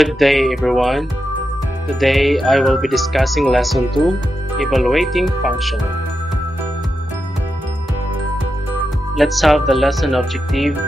Good day everyone. Today I will be discussing lesson 2, evaluating function. Let's have the lesson objective.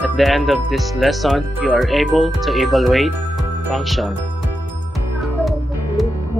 At the end of this lesson, you are able to evaluate function.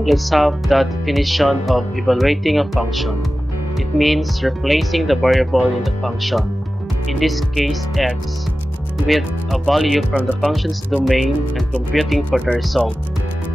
Let's have the definition of evaluating a function. It means replacing the variable in the function. In this case x with a value from the function's domain and computing for the result.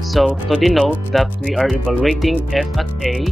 So to denote that we are evaluating f at a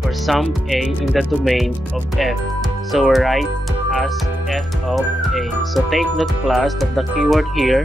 for some a in the domain of f. So we write as f of a. So take note class that the keyword here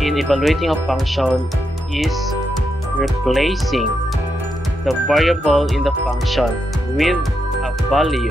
in evaluating a function is replacing the variable in the function with a value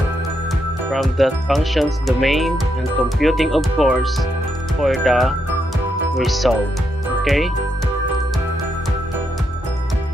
from the function's domain and computing of course for the result okay?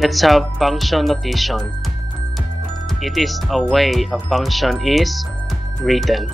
Let's have function notation. It is a way a function is written.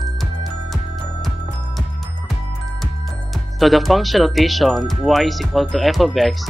So the function notation y is equal to f of x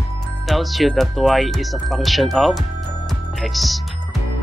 tells you that y is a function of x.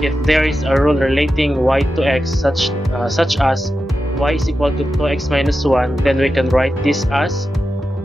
If there is a rule relating y to x such uh, such as y is equal to 2x minus 1 then we can write this as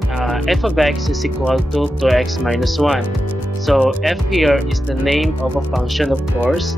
uh, f of x is equal to 2x minus 1 so f here is the name of a function of course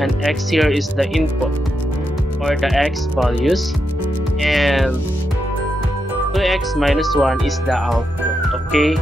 and x here is the input or the x values and 2x minus 1 is the output okay?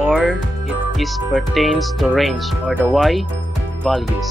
Or it is pertains to range or the y values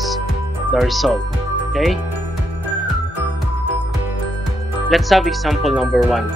the result okay Let's have example number 1.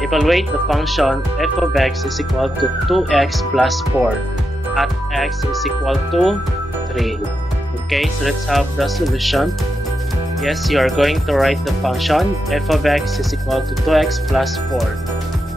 Evaluate the function f of x is equal to 2x plus 4 at x is equal to 3. Okay, so let's have the solution. Yes, you are going to write the function f of x is equal to 2x plus 4.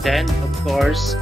Then, of course,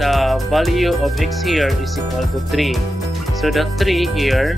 the value of x here is equal to 3. So the 3 here,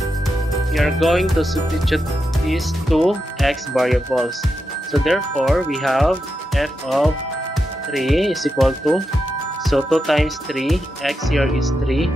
you are going to substitute these two x variables. So therefore, we have f of 3 is equal to, so 2 times 3, x here is 3,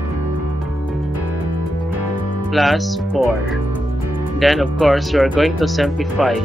plus 4. Then of course, you are going to simplify.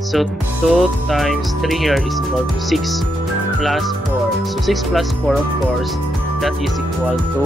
So 2 times 3 here is equal to 6 plus 4. So 6 plus 4 of course, that is equal to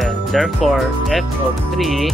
10. Therefore, f of 3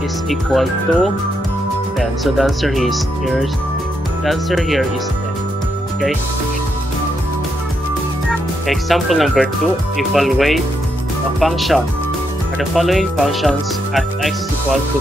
is equal to 10. So the answer is here's the answer here is 10. Okay. Example number 2. Evaluate a function. For the following functions at x is equal to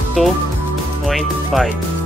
2.5.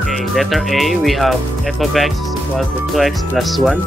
Okay, letter A, we have f of x is equal to 2x plus 1.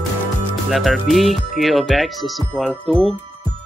Letter B, q of x is equal to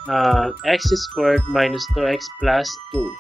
uh, x squared minus 2x plus 2.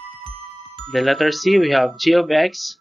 The letter C, we have g of x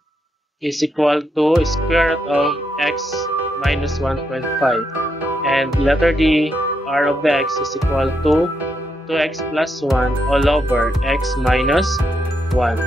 is equal to square root of x minus 1.5 and letter D r of x is equal to 2x plus 1 all over x minus 1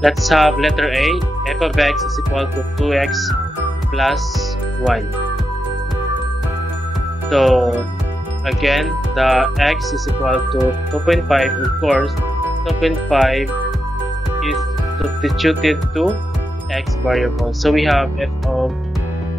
let's have letter A. F of x is equal to 2x plus 1 so again the x is equal to 2.5 of course 2.5 is substituted to x variable. So we have f of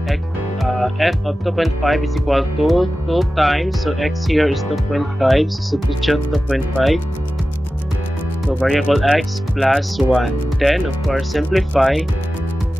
x, uh, f of 2.5 is equal to 2 times. So x here is 2.5. So substitute 2.5. So variable x plus 1. Then of course simplify.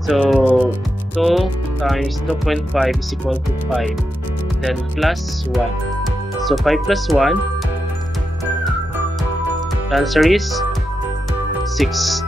So 2 times 2.5 is equal to 5. Then plus 1. So 5 plus 1 the answer is 6.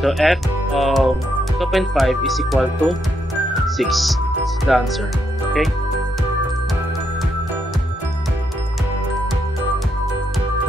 So f of 2.5 is equal to 6. That's the answer. Okay.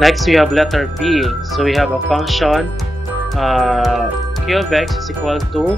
Next we have letter B. So we have a function uh, q of x is equal to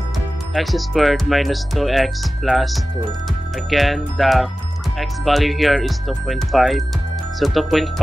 x squared minus 2x plus 2. Again, the x value here is 2.5. So 2.5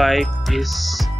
is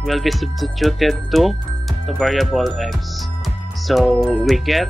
will be substituted to the variable x. So we get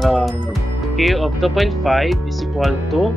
um, q of 2.5 is equal to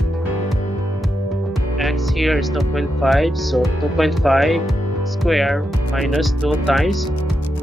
x here is 2.5 so 2.5 square minus 2 times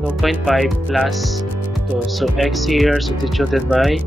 2.5 plus 2 so x here substituted by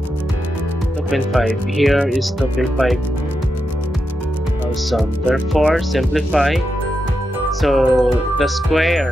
2.5 here is 2.5 awesome therefore simplify. So the square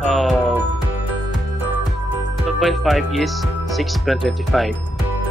of 2.5 is 6.25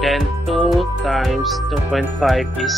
then 2 times 2.5 is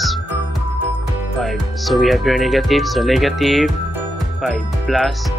5 so we have here negative. So negative 5 plus 2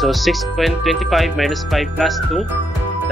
so 6.25 minus 5 plus 2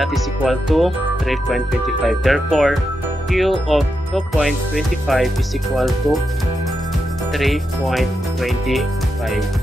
that is equal to 3.25 therefore q of 2.25 is equal to 3.25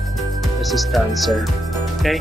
this is the answer. Okay.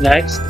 Next.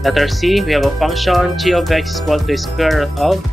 Letter C. We have a function g of x is equal to square root of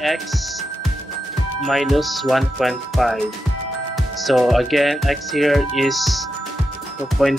x minus 1.5 so again x here is 2.5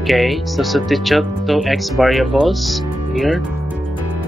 okay. So substitute two x variables here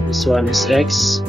this one is x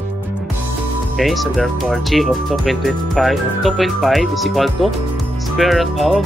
okay so therefore g of 2.25 of 2.5 is equal to square root of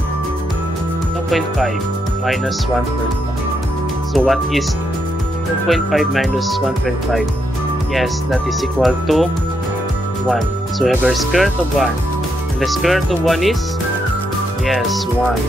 2.5 minus 1.5 so what is 2.5 minus 1.5 yes that is equal to 1 so we have a square root of 1 and the square root of 1 is yes 1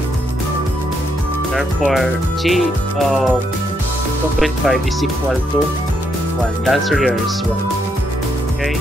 therefore g of 2.5 is equal to 1 the answer here is 1 okay?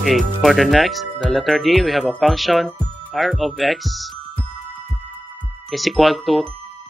Okay for the next the letter d we have a function r of x is equal to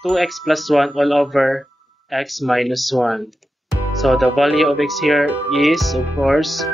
2x plus 1 all over x minus 1 so the value of x here is of course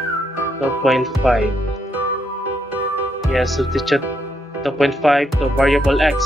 2.5. Yes, substitute 2.5 to variable x.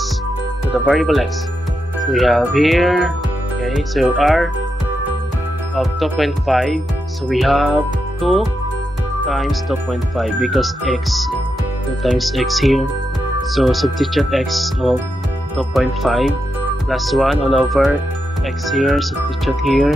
To the variable x. So we have here. Okay so r of 2.5 so we have 2 times 2.5 because x 2 times x here. So substitute x of 2.5 plus 1 all over x here substitute here.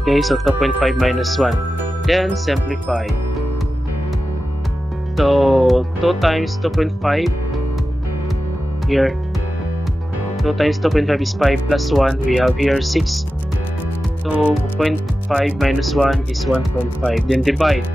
Okay so 2.5 minus 1 then simplify. So 2 times 2.5 here. 2 times 2.5 is 5 plus 1 we have here 6 2.5 minus 1 is 1.5 then divide.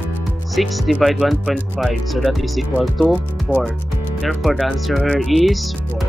6 divide 1.5 so that is equal to 4 therefore the answer here is 4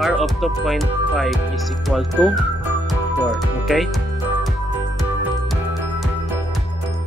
r of 2.5 is equal to 4 okay?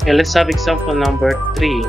Okay, let's have example number 3.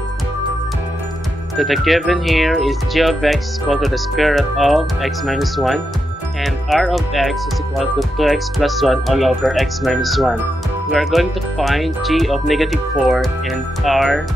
So the given here is g of x equal to the square root of x minus 1 and r of x is equal to 2x plus 1 all over x minus 1. We are going to find g of negative 4 and r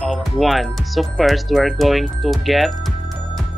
of 1. So first we are going to get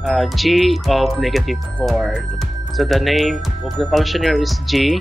uh, g of negative 4. So the name of the function here is g.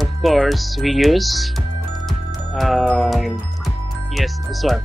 Of course, we use um, yes this one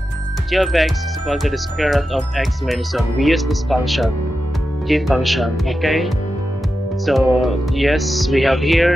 g of x is equal to the square root of x minus 1 we use this function g function okay so yes we have here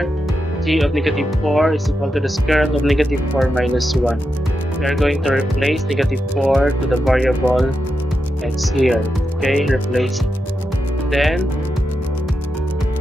g of negative 4 is equal to the square root of negative 4 minus 1 we are going to replace negative 4 to the variable x here okay? Replace. Then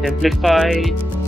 simplify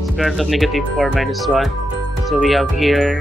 square root of negative 4 minus 1 so we have here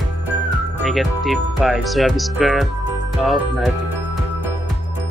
negative 5 so we have the square root of negative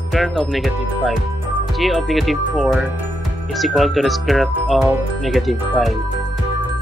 square root of negative 5 g of negative 4 is equal to the square root of negative 5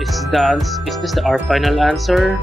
is the is this our final answer?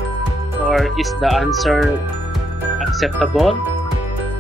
Or is the answer acceptable?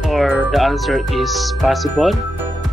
Or the answer is possible?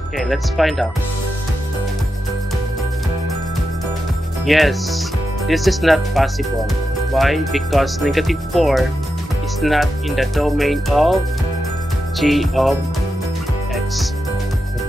Okay let's find out. Yes this is not possible. Why? Because negative 4 is not in the domain of g of x.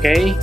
Okay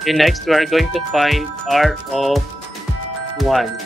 okay next we are going to find r of 1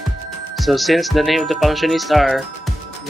so since the name of the function is r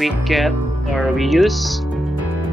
we get or we use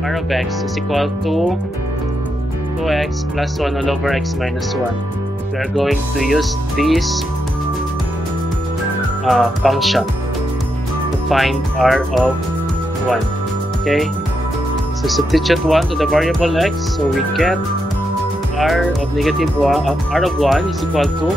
r of x is equal to 2x plus 1 all over x minus 1 we are going to use this uh, function to find r of 1 okay? So substitute 1 to the variable x so we get r of negative 1 uh, r of 1 is equal to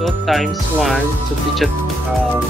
2 times 1 substitute um,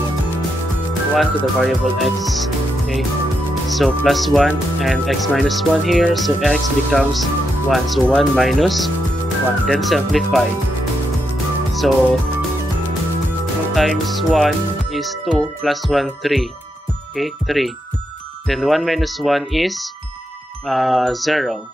1 to the variable x okay? So plus 1 and x minus 1 here so x becomes 1 so 1 minus 1 then simplify. So 2 times 1 is 2 plus 1 3 okay? 3 then 1 minus 1 is uh, 0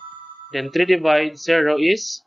then 3 divided 0 is?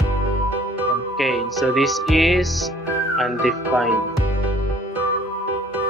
Okay so this is undefined.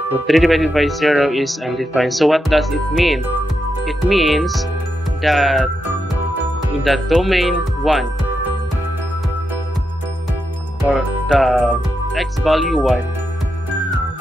So 3 divided by 0 is undefined. So what does it mean? It means that in the domain 1 or the x value 1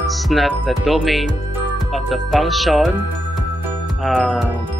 is not the domain of the function uh,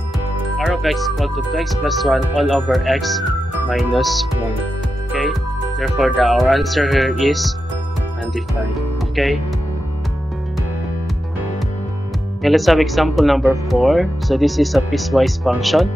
r of x equal to 2x plus 1 all over x minus 1 okay? Therefore the our answer here is undefined okay? And let's have example number 4 so this is a piecewise function.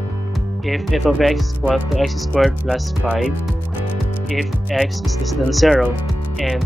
If f of x is equal to x squared plus 5 if x is less than 0 and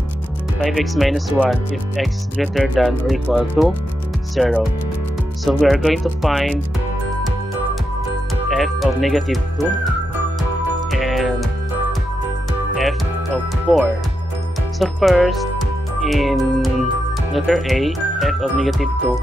5x minus 1 if x is greater than or equal to 0. So we are going to find f of negative 2 and f of 4. So first, in letter A, f of negative 2,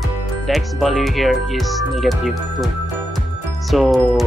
the x value here is negative 2. So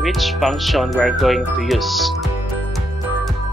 which function we are going to use?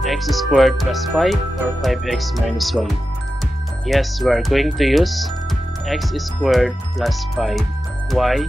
x squared plus 5 or 5x minus 1? Yes, we are going to use x squared plus 5. Why?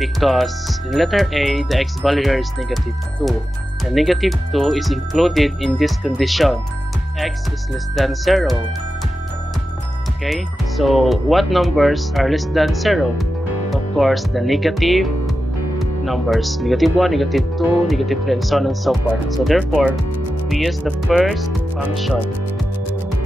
Because in letter A, the x value here is negative 2. And negative 2 is included in this condition. x is less than 0. Okay, so what numbers are less than 0? Of course, the negative numbers. Negative 1, negative 2, negative 3, and so on and so forth. So therefore, we use the first function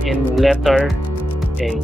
in letter A.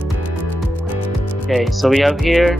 Okay, so we have here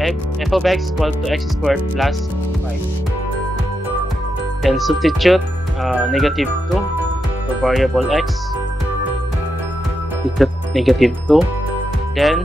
f, of x equal to x squared plus 5. Then substitute uh, negative 2 to variable x. Substitute negative 2. Then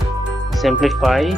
simplify.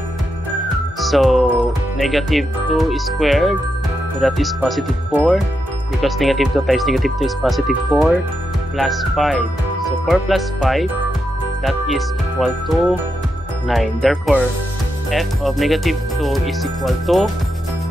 So negative 2 squared, so that is positive 4 because negative 2 times negative 2 is positive 4 plus 5. So 4 plus 5 that is equal to 9. Therefore, f of negative 2 is equal to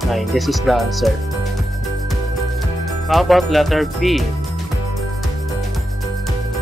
9. This is the answer. How about letter B?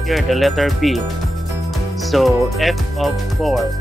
Here, the letter B. So, f of 4.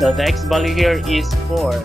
So, the x value here is 4.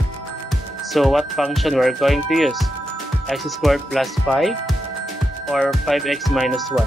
So, what function we're going to use? x squared plus 5 or 5x minus 1?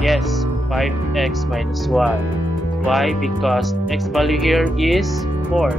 Yes, 5x minus 1. Why? Because x value here is 4.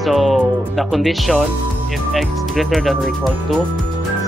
So, the condition if x greater than or equal to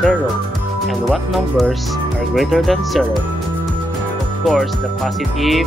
0. And what numbers are greater than 0? Of course, the positive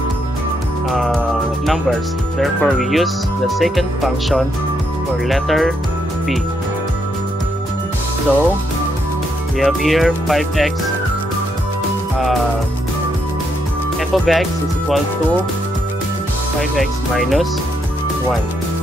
uh, numbers. Therefore, we use the second function for letter B. So, we have here 5x uh, f of x is equal to 5x minus 1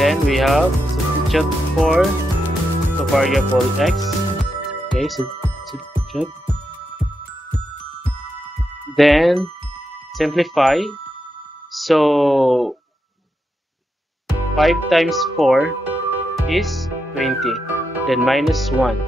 then we have substitute for the variable x. Okay substitute. Then simplify. So 5 times 4 is 20 then minus 1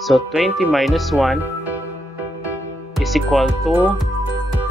so 20 minus 1 is equal to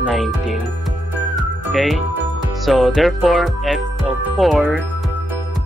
19 okay so therefore f of 4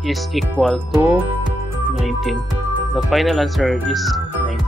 is equal to 19 the final answer is 19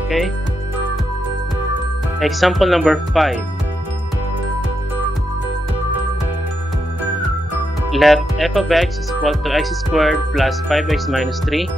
okay example number 5 let f of x is equal to x squared plus 5x minus 3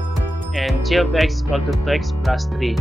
and g of x equal to 2x plus 3.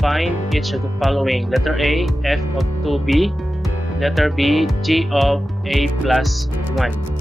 find each of the following. Letter A, f of 2b. Letter B, g of a plus 1.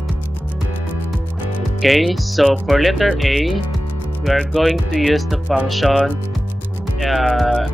Okay, so for letter A, we are going to use the function uh,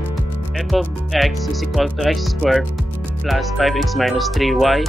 f of x is equal to x squared plus 5x minus 3y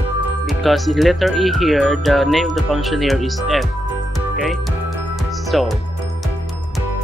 because in letter E here, the name of the function here is f. Okay, so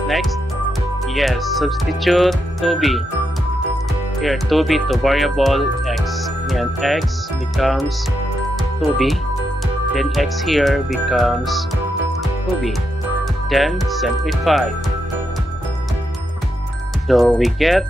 next yes substitute 2b here 2b to variable and x becomes 2b then x here becomes 2b then simplify. So we get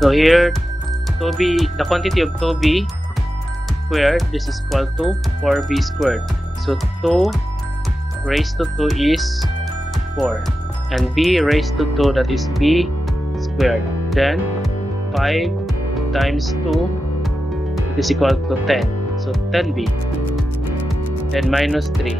so here 2b the quantity of 2b squared this is equal to 4b squared. So 2 raised to 2 is 4 and b raised to 2 that is b squared. Then 5 times 2 is equal to 10 so 10b then minus 3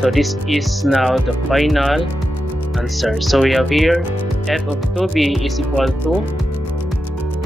so this is now the final answer. So we have here f of 2b is equal to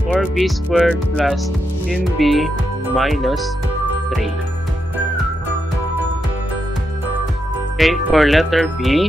4b squared plus 10b minus 3 Okay, for letter B,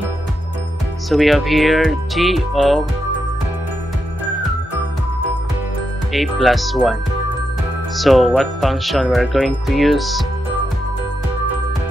so we have here g of a plus 1. So what function we're going to use?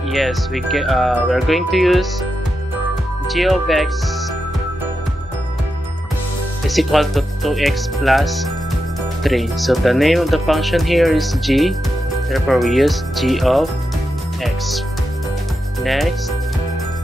Yes, we get, uh, we're going to use g of x is equal to 2x plus 3. So the name of the function here is g, therefore we use g of x. Next,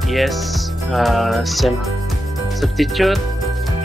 yes uh, substitute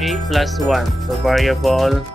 a plus 1 the variable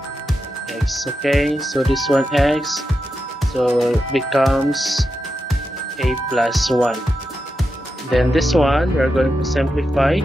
x okay? So this one x so becomes a plus 1 then this one we're going to simplify.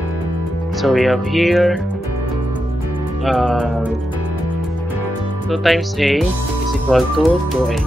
So we have here uh, 2 times a is equal to 2a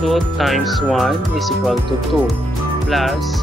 2 times 1 is equal to 2 plus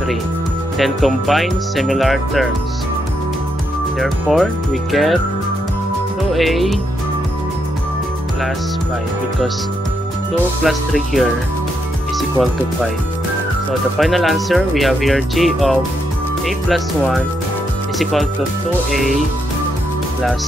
3 then combine similar terms. Therefore, we get 2a plus 5 because 2 plus 3 here is equal to 5. So the final answer, we have here g of a plus 1 is equal to 2a plus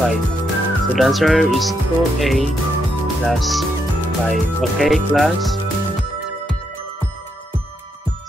5. So the answer is 2a plus 5. Okay, class?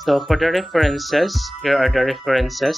So for the references, here are the references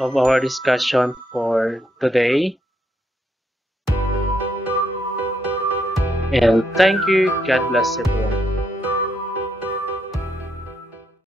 of our discussion for today. And thank you. God bless everyone.